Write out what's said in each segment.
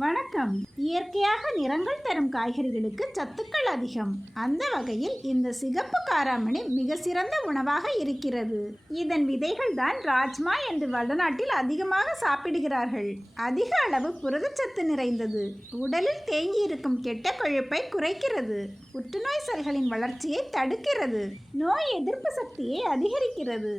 வணக்கம். இயற்கையாக நிறங்கள் தரும் காய்கறிகளுக்கு சத்துக்கள் அதிகம். அந்த வகையில் இந்த சிகப்பு காராமணி மிக சிறந்த உணவாக இருக்கிறது. இதன் விதைகள் தான் ராஜ்மா என்று வடநாட்டில் அதிகமாக சாப்பிடுகிறார்கள். அதிக அளவு புரதச்சத்து நிறைந்தது. உடலில் தேங்கி இருக்கும் கெட்ட கொழுப்பை குறைக்கிறது. புற்றுநோய் செல்களின் வளர்ச்சியை தடுக்கிறது. நோய் எதிர்ப்பு சக்தியை அதிகரிக்கிறது.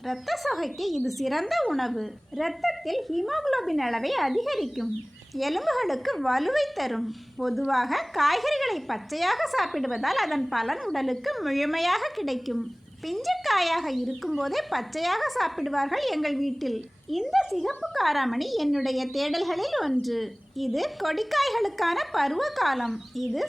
இரத்த சோகைக்கு இது சிறந்த உணவு. இரத்தத்தில் ஹீமோகுளோபின் அளவை அதிகரிக்கும். எலும்புகளுக்கு வலுவை தரும். பொதுவாக காய்கறிகளை பச்சையாக சாப்பிடுவதால் அதன் பலன் உடலுக்கு முழுமையாக கிடைக்கும். பிஞ்சுக்காயாக இருக்கும்போதே பச்சையாக சாப்பிடுவார்கள் எங்கள் வீட்டில். இந்த சிகப்பு காராமணி என்னுடைய தேடல்களில் ஒன்று. இது கொடிக்காய்களுக்கான பருவ காலம். இது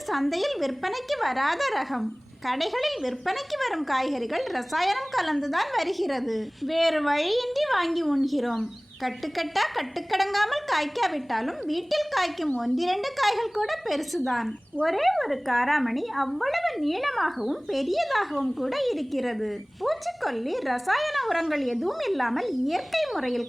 சந்தையில் விற்பனைக்கு வராத ரகம். கடைகளில் விற்பனைக்கு வரும் காய்கறிகள் ரசாயனம் கலந்துதான் வருகிறது. வேறு வழியின்றி வாங்கி உண்கிறோம். கட்டுக்கட்டா கட்டுக்கடங்காமல் காய்க்காவிட்டாலும் வீட்டில் காய்க்கும் ஒன்றிரண்டு காய்கள் கூட பெருசுதான். ஒரே ஒரு காராமணி அவ்வளவு நீளமாகவும் பெரியதாகவும் கூட இருக்கிறது. பூச்சிக்கொல்லி ரசாயன உரங்கள் எதுவும் இல்லாமல் இயற்கை முறையில்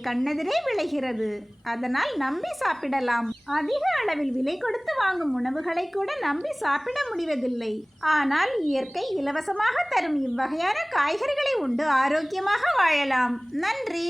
கண்ணெதிரே விளைகிறது. அதனால் நம்பி சாப்பிடலாம். அதிக அளவில் விலை கொடுத்து வாங்கும் உணவுகளை கூட நம்பி சாப்பிட முடிவதில்லை. ஆனால் இயற்கை இலவசமாக தரும் இவ்வகையான காய்கறிகளை உண்டு ஆரோக்கியமாக வாழலாம். நன்றி!